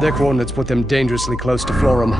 Their coordinates put them dangerously close to Florrum.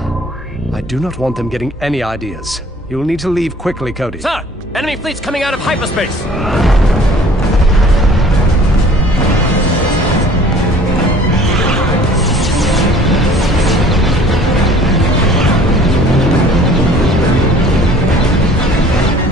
I do not want them getting any ideas. You'll need to leave quickly, Cody. Sir! Enemy fleet's coming out of hyperspace!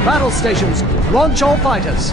Battle stations, launch all fighters.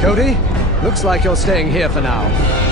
Cody, looks like you're staying here for now.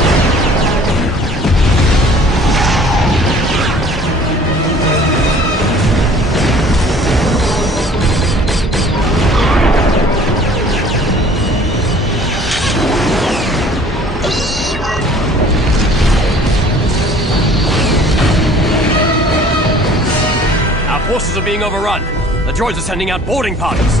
Forces are being overrun. The droids are sending out boarding parties.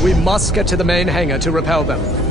We must get to the main hangar to repel them.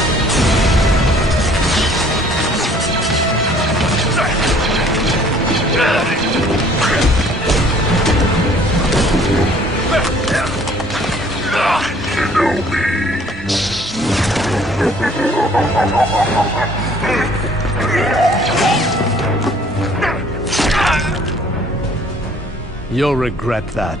You'll regret that.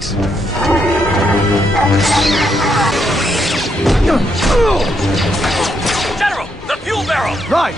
General! The fuel barrel! Right!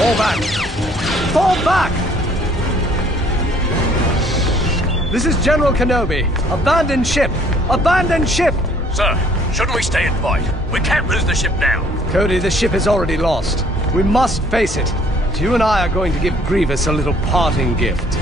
All back! Fall back! This is General Kenobi. Abandon ship! Abandon ship! Sir, shouldn't we stay and fight? We can't lose the ship now. Cody, the ship is already lost. We must face it. You and I are going to give Grievous a little parting gift.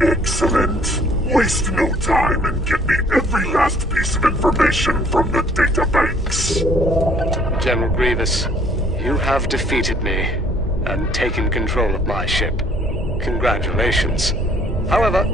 Excellent. Waste no time and get me every last piece of information from the databanks. General Grievous, you have defeated me and taken control of my ship. Congratulations. However,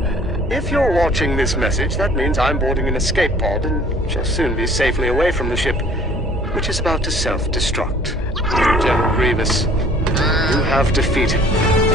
if you're watching this message, that means I'm boarding an escape pod and shall soon be safely away from the ship, which is about to self-destruct. General Grievous, you have defeated me.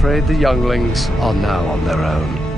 Afraid the younglings are now on their own.